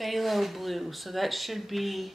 phthalo blue, so that should be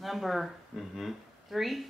number Mm-hmm. three.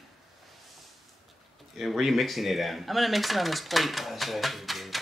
And where are you mixing it at? I'm gonna mix it on this plate. That's what I should do.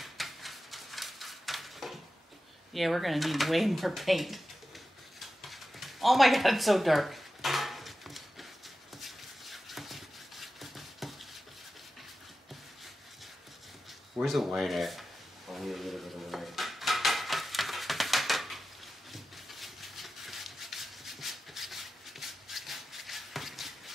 Yeah, we're gonna need way more paint. Oh my god, it's so dark. Where's the white at? Only a little bit of white.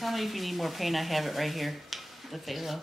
Tell me if you need more paint, I have it right here, the phthalo.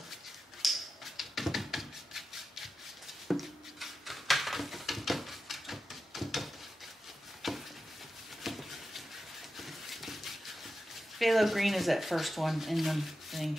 Phthalo green is that first one in the thing.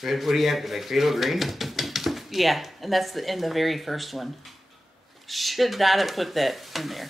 What what do you have? Like phthalo green? Yeah, and that's the, in the very first one. Should not have put that in there.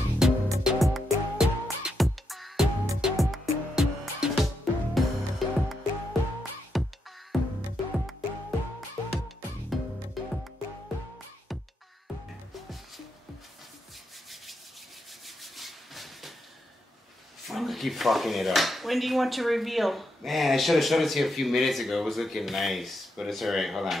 Keep fucking it up. When do you want to reveal? Man, I should have showed it to you a few minutes ago. It was looking nice, but it's alright. Hold on.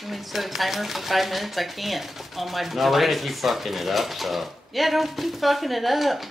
You want me to set a timer for five minutes? I can't on my No, we're gonna keep fucking it up. So Yeah, don't keep fucking it up.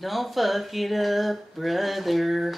Don't fuck it up, brother.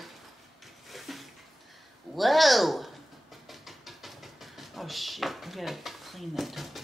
Whoa. Oh shit, we gotta clean that don't we?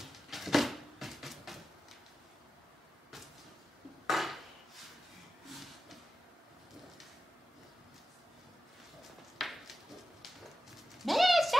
Mister!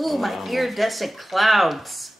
Ooh, my Wow. iridescent clouds.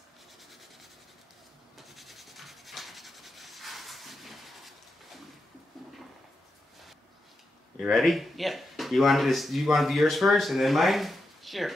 you ready? Yep, You want this? You want to do yours first and then mine? sure.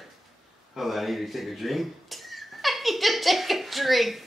Hold on, I need to take a drink. I need to take a drink.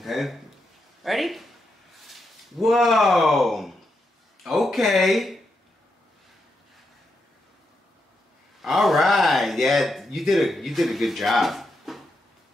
Okay. Ready? Whoa. Okay. All right. Yeah, you did a you did a good job.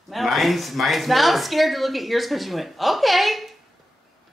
Now, Mine's mine's now more, I'm scared to look at yours because you went, okay.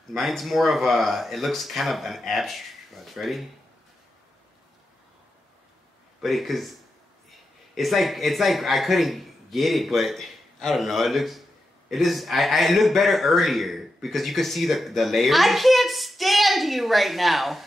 mine's more of a. It looks kind of an abstract. Ready? But it cause it's like it's like I couldn't get it, but I don't know. It looks. It is. I I looked better earlier because you could see the the layers. I can't stand you right now.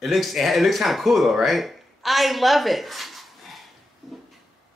It looks. It looks kind of cool though, right? I love it.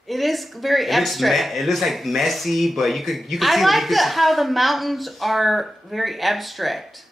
It is very It looks, abstract. it looks like messy, but you could you could see. I like the, see- how the mountains are very abstract.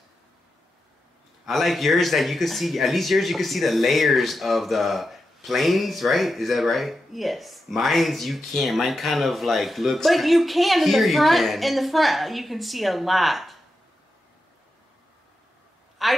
I like yours that you could see. At least yours, you could see the layers of the planes, right? Is that right? Yes. Mine's you can't. Mine kind of like looks. But you can in the front. can. In the front, you can see a lot.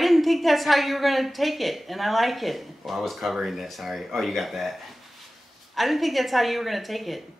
I didn't think that's how you were going to take it, and I like it. Well, I was covering that. Sorry. Oh, you got that. I didn't think that's how you were going to take it.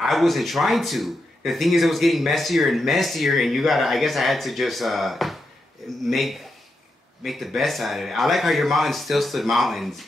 I wasn't trying to. The thing is, it was getting messier and messier, and you gotta. I guess I had to just uh, make make the best out of it. I like how your mountains still stood mountains.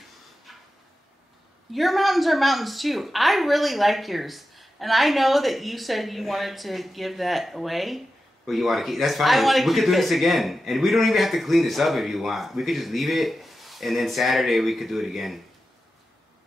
Your mountains are mountains too. I really like yours. And I know that you said you wanted to give that away. But you want to keep? That's I fine. wanna we could do this again, and we don't even have to clean this up if you want. We could just leave it, and then Saturday we could do it again.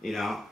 You know.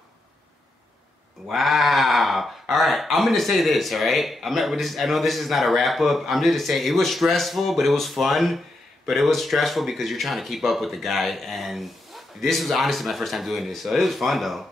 Wow. All right. I'm gonna say this. All right. I'm not. This, I know this is not a wrap up. I'm just gonna say it was stressful, but it was fun. But it was stressful because you're trying to keep up with the guy, and this was honestly my first time doing this, so it was fun though.